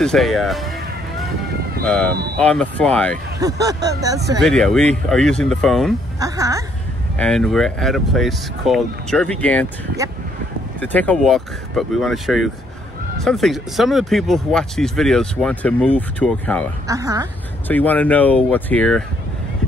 this is a uh, um, on the fly That's right. video. We are using the phone Uh-huh. and we're at a place called Jervey Gantt Yep. to take a walk, but we want to show you some things. Some of the people who watch these videos want to move to Ocala. Uh-huh. So you want to know what's here.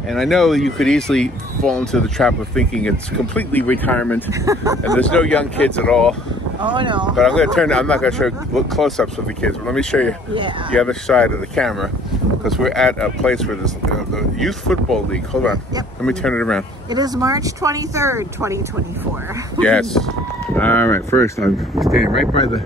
And I know you could easily fall into the trap of thinking it's completely retirement and there's no young kids at all. Oh no. But I'm going to turn, I'm not going to show close-ups of the kids, but let me show you Yeah. the other side of the camera because we're at a place where there's uh, the Youth Football League. Hold on. Yep. Let me turn it around. It is March 23rd, 2024. Yes. All right. First, I'm standing right by the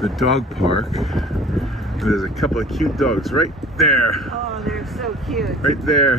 the dog park. There's a couple of cute dogs right there, Oh, they're so cute. right there.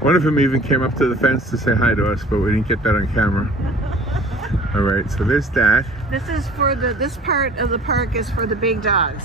One of them even came up to the fence to say hi to us, but we didn't get that on camera. All right. So there's that. This is for the, this part of the park is for the big dogs.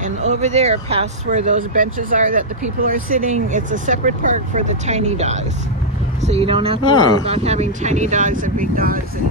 And over there, past where those benches are that the people are sitting, it's a separate park for the tiny dogs. So you don't have to Oh. worry about having tiny dogs and big dogs in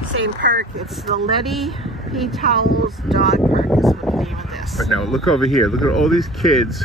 the same park. It's the Letty P. Towles Dog Park is what the name of this. But now look over here. Look at all these kids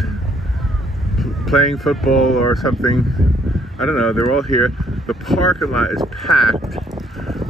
playing football or something. I don't know. They're all here. The parking lot is packed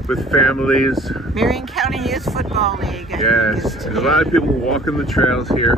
with families. Marion County Youth Football League. I Yes, there's a lot of people walking the trails here.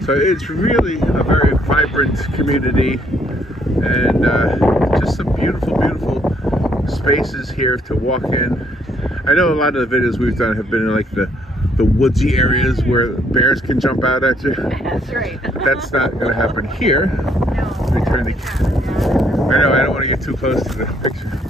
So it's really a very vibrant community and uh, just some beautiful, beautiful spaces here to walk in. I know a lot of the videos we've done have been in like the, the woodsy areas where bears can jump out at you. That's right. That's not going to happen here. no. me turn the- I know, I don't want to get too close to the picture.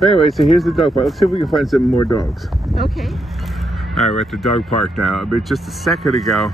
But anyway, so here's the dog park. Let's see if we can find some more dogs. Okay. All right, we're at the dog park now. But just a second ago,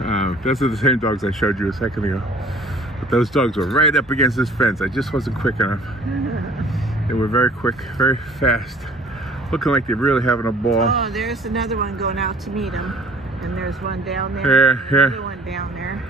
uh, those are the same dogs I showed you a second ago. But those dogs were right up against this fence. I just wasn't quick enough. They were very quick, very fast. Looking like they're really having a ball. Oh, there's another one going out to meet them. And there's one down there. Yeah, yeah. Another one down there.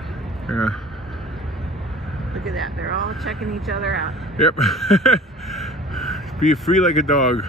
Yeah. Look at that. They're all checking each other out. Yep. be free like a dog.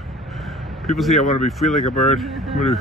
People say I want to be free like a bird. Do-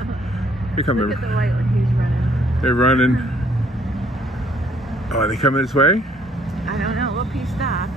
Here come Look at the, white one. He's running. they're running. Oh, are they coming this way? I don't know. Look, he stopped.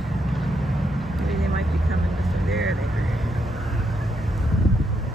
Maybe they might be coming this way. There they are.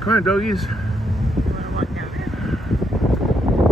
Come on, doggies. Want to walk down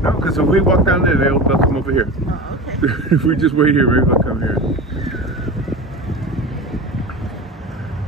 there? No, because if we walk down there, they'll, they'll come over here. Oh, okay. if we just wait here, maybe they'll come here.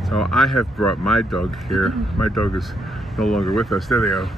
So I have brought my dog here. My dog is no longer with us. There they go.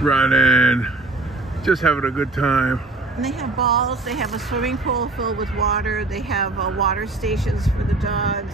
Running. Just having a good time. And they have balls. They have a swimming pool filled with water. They have uh, water stations for the dogs.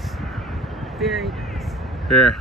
Very nice. Yeah.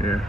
Yeah.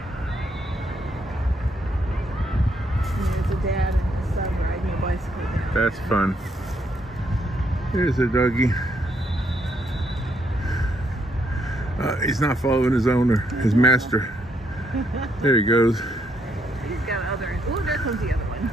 And there's a dad and his son riding a bicycle down. That's fun. There's a doggy. Uh, he's not following his owner, his master. There he goes. He's got other. Oh, there comes the other one.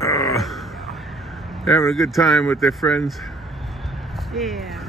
Uh, they're having a good time with their friends. Yeah.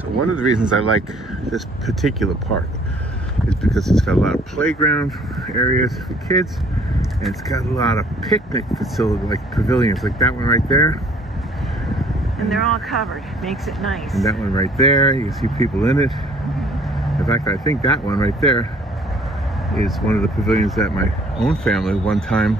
So one of the reasons I like this particular park is because it's got a lot of playground areas for kids, and it's got a lot of picnic facilities, like pavilions, like that one right there, And they're all covered. Makes it nice. and that one right there. You can see people in it. In fact, I think that one right there is one of the pavilions that my own family one time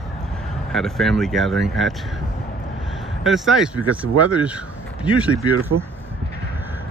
had a family gathering at. And it's nice because the weather is usually beautiful.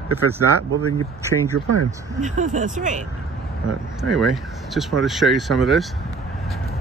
If it's not, well, then you change your plans. That's right. But anyway, just wanted to show you some of this.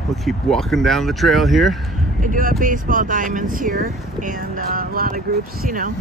We'll keep walking down the trail here. They do have baseball diamonds here, and uh, a lot of groups, you know,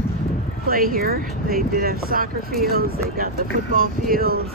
play here. They did have soccer fields. they've got the football fields.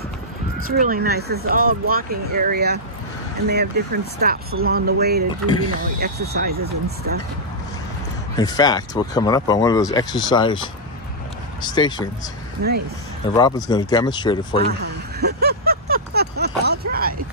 It's really nice. It's all a walking area, and they have different stops along the way to do, you know, exercises and stuff. In fact, we're coming up on one of those exercise stations. Nice. And Robin's going to demonstrate it for you. Uh-huh. I'll try.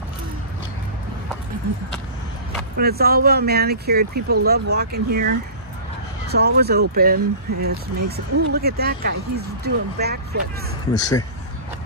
But it's all well manicured. People love walking here. It's always open. It makes it. Oh, look at that guy. He's doing backflips. Let me see.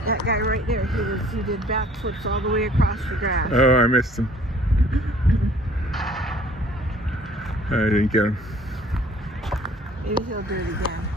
That guy right there. He was. He did backflips all the way across the grass. Oh, I missed him. I didn't get him. Maybe he'll do it again.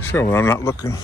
Sure, well, I'm not looking. All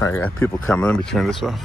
right, I got people coming. Let me turn this off.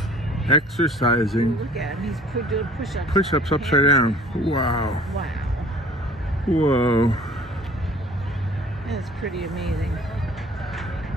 Exercising. Look at him. He's doing push-ups. Push-ups upside down. Wow. Wow. Whoa. That's pretty amazing.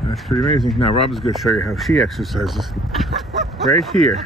That's pretty amazing. Now, Robin's going to show you how she exercises. right here.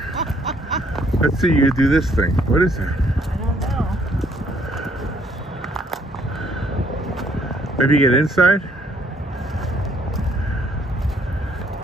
Let's see you do this thing. What is that? I don't know. Maybe get inside?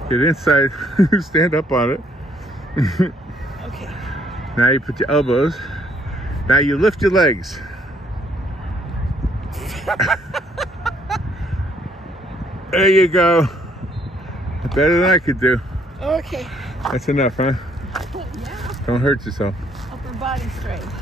Get inside. Stand up on it. Okay. Now you put your elbows. Now you lift your legs. there you go. Better than I could do. Okay. That's enough, huh? Yeah. Don't hurt yourself. Upper body strength.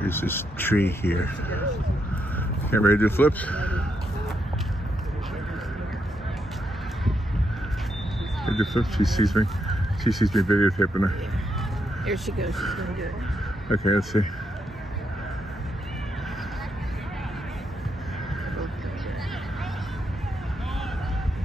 There's this tree here. Get ready to do flips? Ready to flip? She sees me. She sees me videotaping her. Here she goes. She's gonna do it. Okay, let's see.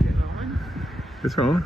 You're going. It's on.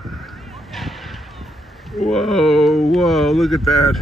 Whoa, whoa, look at that.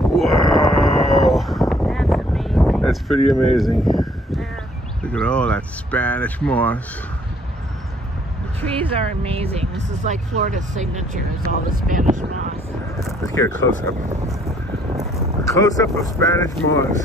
Whoa. That's amazing. That's pretty amazing. Yeah. Look at all that Spanish moss. The trees are amazing. This is like Florida's signature is all the Spanish moss. Let's get a close up. A close up of Spanish moss.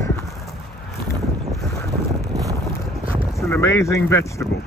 It's an amazing vegetable.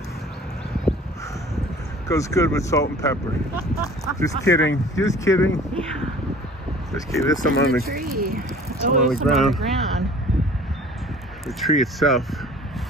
Goes good with salt and pepper. Just kidding. Just kidding. Yeah. Just kidding. There's some on the the, tree. some Oh, on the some on the ground. ground. the tree itself.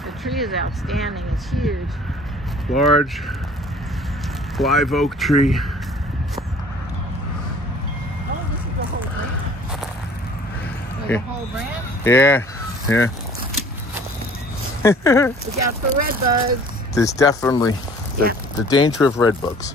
The tree is outstanding. It's huge. Large live oak tree. Oh, this is the whole branch. Oh, There's Yeah. a whole branch. Yeah, yeah. Look out for red bugs. There's definitely the, the danger of red bugs.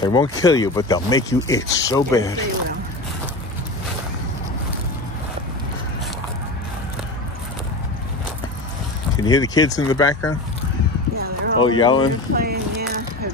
They won't kill you, but they'll make you itch so bad. Can you hear the kids in the background? Yeah, they're Oh, all yelling. playing. Yeah,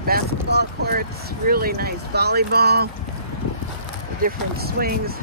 basketball courts. Really nice volleyball. Different swings.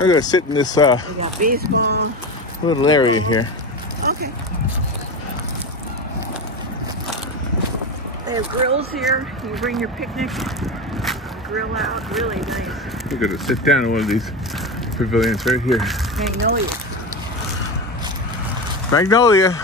I'm gonna sit in this uh, We got baseball. little area here. Okay. They have grills here. You bring your picnic, grill out. Really nice. We're gonna sit down in one of these pavilions right here. Magnolia. Magnolia.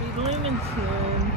Be blooming soon.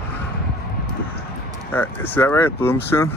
Uh, is that right? Bloom soon?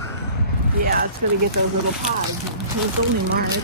Yeah, it's gonna get those little pods. It's only March.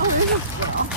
Oh, there's a swell.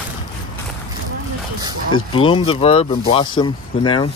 There's a swell. Is bloom the verb and blossom the noun?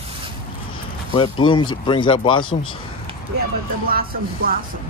When it blooms, it brings out blossoms. Yeah, but the blossoms blossom.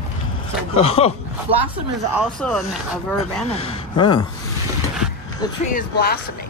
So Oh, blossom is also a, a verb and a noun. oh. The tree is blossoming.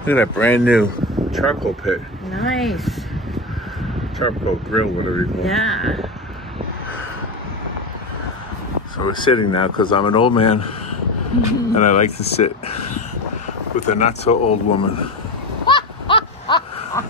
Look at that brand new charcoal pit, Nice. charcoal grill, whatever you call it. Yeah. So we're sitting now because I'm an old man and I like to sit with a not so old woman.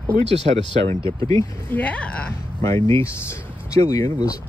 we just had a serendipity. Yeah. My niece Jillian was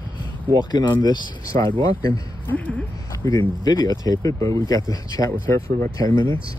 walking on this sidewalk and mm-hmm. we didn't videotape it, but we got to chat with her for about 10 minutes.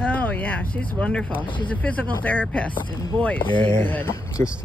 Oh yeah, she's wonderful. She's a physical therapist, and boy, is Yeah. she good. Just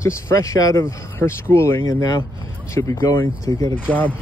just fresh out of her schooling and now she'll be going to get a job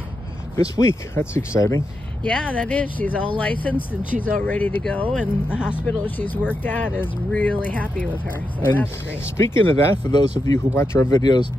this week. That's exciting. Yeah, that is. She's all licensed and she's all ready to go. And the hospital she's worked at is really happy with her. So And that's great. speaking of that, for those of you who watch our videos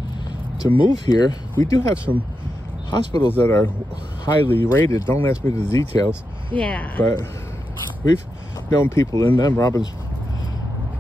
to move here, we do have some hospitals that are highly rated. Don't ask me the details, Yeah. but we've known people in them. Robin's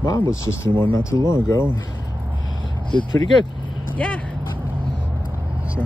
mom was just in one not too long ago. and Did pretty good. yeah. So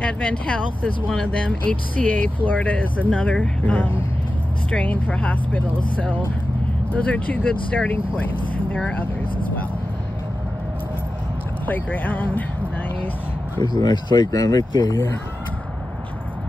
Advent Health is one of them. HCA Florida is another Yeah. um, strain for hospitals. So those are two good starting points. And there are others as well. playground. Nice. There's a nice playground right there, yeah.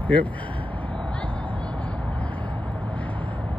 Yep.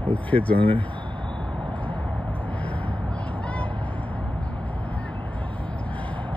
Little kids on it.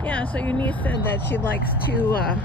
Yeah, so your niece said that she likes to uh,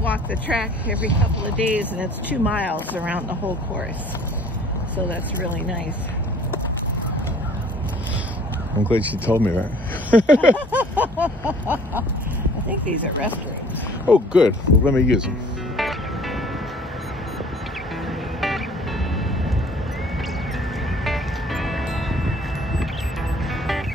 walk the track every couple of days and it's two miles around the whole course. So that's really nice. I'm glad she told me that. I think these are restrooms. Oh, good. Well, let me use them.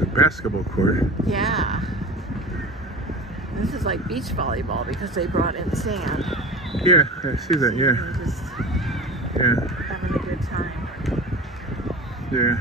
Right next to us, a basketball court. Yeah. This is like beach volleyball because they brought in sand. Yeah, I see that. Yeah, just yeah, having a good time. yeah.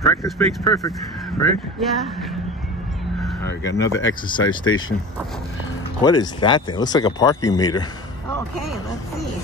Practice makes perfect, right? Yeah. All right, got another exercise station. What is that thing? looks like a parking meter. Okay, let's see.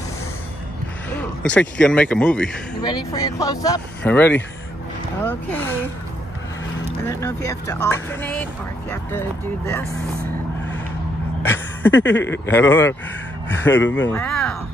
Ooh, Looks like you're gonna make a movie. you ready for your close up? I'm ready. Okay. I don't know if you have to alternate or if you have to do this. I don't know. I don't know. Wow.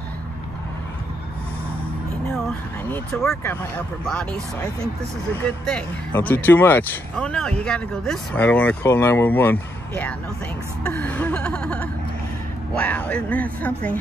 You know, I need to work on my upper body, so I think this is a good thing. Don't do too much. Oh no, you gotta go this way. I don't want to call 911. Yeah, no thanks. wow, isn't that something?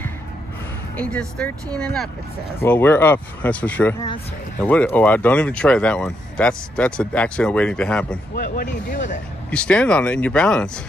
Ages 13 and up, it says. Well, we're up, that's for sure. That's right. And what? Oh, I don't even try that one. That's that's an accident waiting to happen. What, what do you do with it? You stand on it and you balance.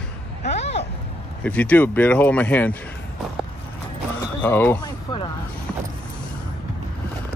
Oh, If you do, better hold my hand. Oh. put my foot on.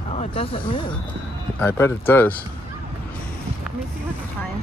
Oh, it doesn't move. I bet it does. Let me see what the time.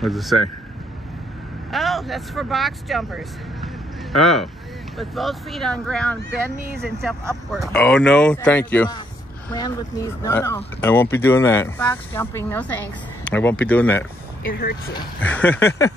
What does it say? Oh, that's for box jumpers. Oh. With both feet on ground, bend knees and jump upward. Oh no, Stand thank you. box. Land with knees. No, I, no. I won't be doing that. Box jumping, no thanks. I won't be doing that. It hurts you.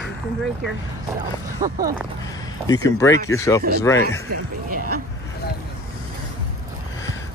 you can break yourself. You can break yourself is right. Jumping, yeah.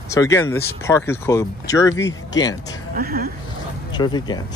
So again, this park is called Jervey Gantt. Uh-huh. Jervey Gantt.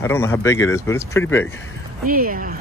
I don't know how big it is, but it's pretty big. Yeah.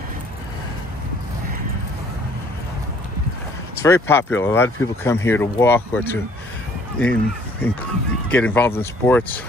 Very popular. A lot of people come here to walk or to in, in, get involved in sports.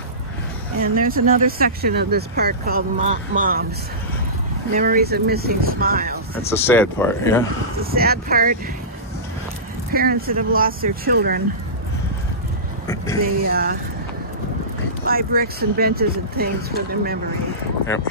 And there's another section of this park called Mo- Moms. Memories of Missing Smiles. That's the sad part, yeah. It's a sad part. Parents that have lost their children, they uh, buy bricks and benches and things for their memory. Yep.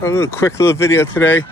So a little quick little video today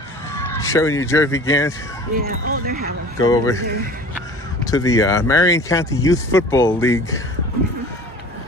showing you Jervey Gantt. Yeah. Oh, they're having fun Go over. to the uh, Marion County Youth Football League.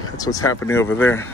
That's what's happening over there.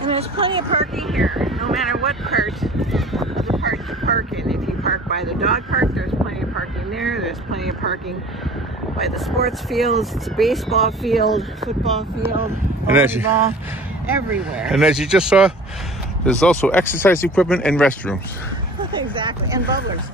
And there's plenty of parking here, no matter what part the park you park in. If you park by the dog park, there's plenty of parking there. There's plenty of parking by the sports fields. It's a baseball field, football field, And as you- volleyball, everywhere. And as you just saw, there's also exercise equipment and restrooms. exactly, and bubblers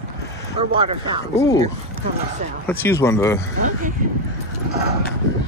or water fountains. Ooh. The. Let's use one of Okay. the,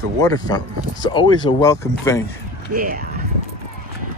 the water fountain. It's always a welcome thing. Yeah.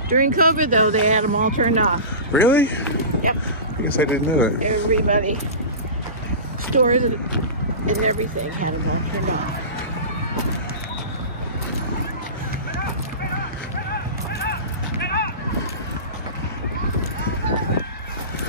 During COVID, though, they had them all turned off. Really? Yep. I guess I didn't know that. Everybody, stores and, and everything had them all turned off.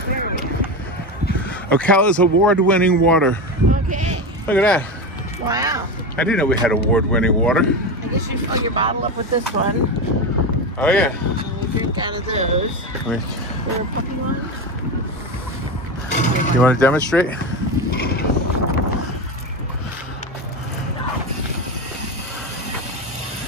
There we go. Ocala's award-winning water. Okay. Look at that. Wow. I didn't know we had award-winning water. I guess you fill your bottle up with this one. Oh yeah. And we drink out of those. Wait, There are puppy ones. You want to demonstrate?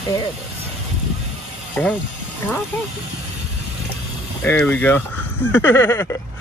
There it is. Go ahead. Okay. There we go.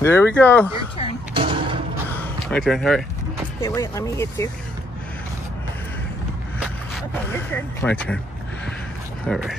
there we go. Your turn. My turn. All right. Okay, wait, let me get you. Okay, your turn. My turn. All right.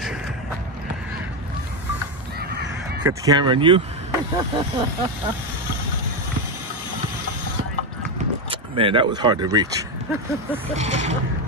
Got the camera on you. Man, that was hard to reach.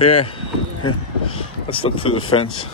Yeah. yeah. Let's look through the fence.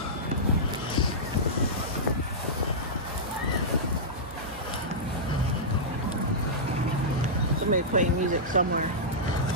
Somebody playing music somewhere.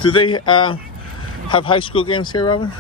Do they uh, have high school games here, Robin?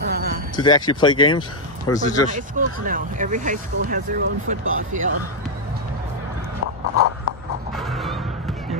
Uh, Do they actually play games? Or is it just. high schools, no. Every high school has their own football field.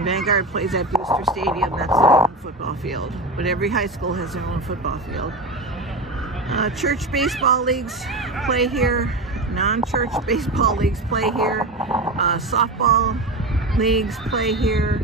Vanguard plays at Booster Stadium. That's their own football field. But every high school has their own football field. Uh, church baseball leagues play here. Non-church baseball leagues play here. Uh, softball leagues play here.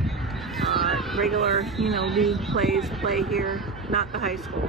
Uh, regular, you know, league plays play here. Not the high school,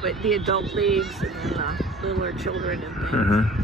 but the adult leagues and then the littler children and things. A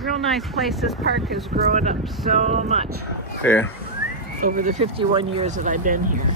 real nice place. This park has grown up so much Yeah. over the 51 years that I've been here.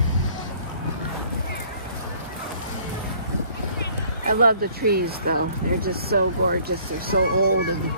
I love the trees though. They're just so gorgeous. They're so old and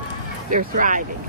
they're thriving.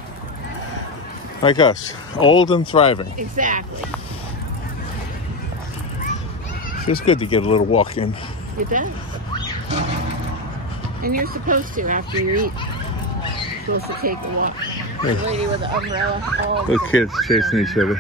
Like us. Old and thriving. Exactly. It's good to get a little walk in. It does. And you're supposed to after you eat. Supposed to take a walk. The lady with the umbrella. Little kids chasing each other.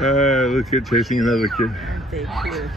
Uh, little kid chasing another kid. aren't they cute?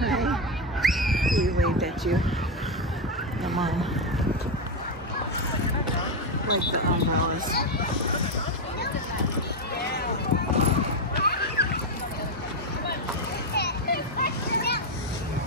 Hi. He waved at you. Come on. Like the umbrellas.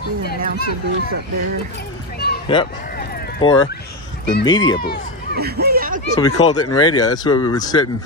The announcer booth up there. Yep. Or the media booth. yeah, So we called it in radio. That's where we would sit and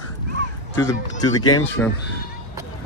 do the do the games from.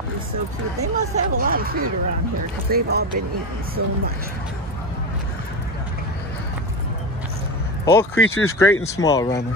it's so cute. They must have a lot of food around here because they've all been eating so much. All creatures great and small, Robin.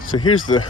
So here's the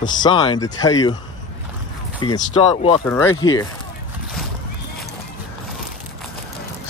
the sign to tell you you can start walking right here.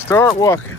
Start walking.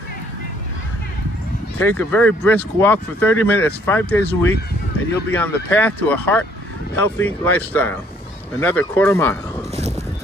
Take a very brisk walk for 30 minutes, five days a week, and you'll be on the path to a heart healthy lifestyle. Another quarter mile.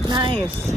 Nice.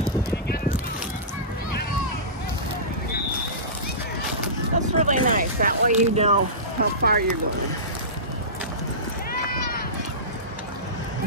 That's really nice. That way you know how far you're going.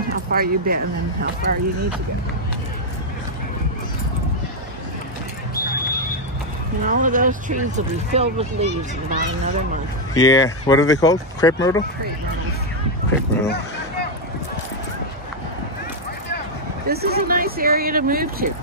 How far you've been and how far you need to go. And all of those trees will be filled with leaves in about another month. Yeah, what are they called? Crepe myrtle? Crepe myrtle. This is a nice area to move to.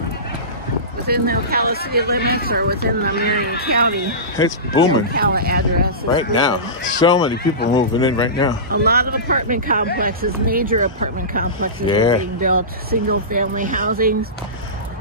Within the Ocala city limits or within the Marion County It's booming Ocala address. right now. So many people moving in right now. A lot of apartment complexes, major apartment complexes Yeah. are being built, single family housings,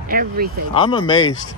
everything. I'm amazed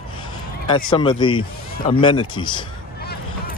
at some of the amenities.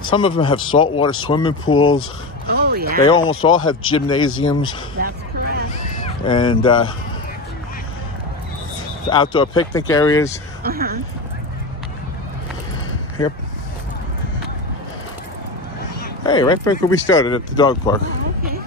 Some of them have saltwater swimming pools. Oh yeah, They almost all have gymnasiums that's correct. and uh, outdoor picnic areas. Uh-huh. Yep. Hey, right back where we started at the dog park. Oh, okay.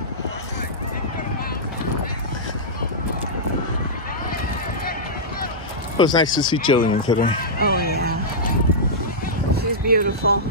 It was nice to see Jillian today. Oh yeah. She's beautiful.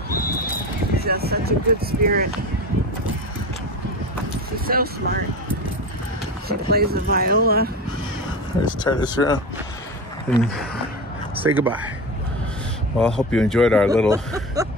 She's got such a good spirit. She's so smart. She plays the viola. Let's turn this around and say goodbye. Well, I hope you enjoyed our little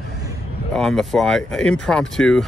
on the fly impromptu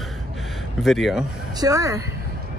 video. Sure.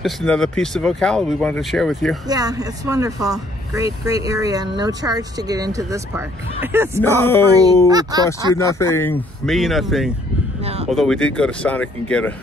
Just another piece of Ocala we wanted to share with you. Yeah, it's wonderful. Great, great area and no charge to get into this park. it's. No, cost you nothing, me nothing. No. Although we did go to Sonic and get a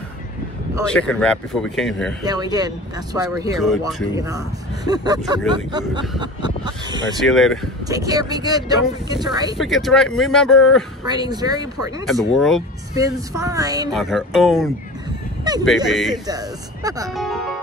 Oh, yeah. chicken wrap before we came here. Yeah, we did. That's why we're here. Good, we're walking too. it off. It was really good. All right, see you later. Take care. Be good. Don't, Don't forget to write. Forget to write and remember, Writing's very important. and the world spins fine. on her own baby. yes, it does.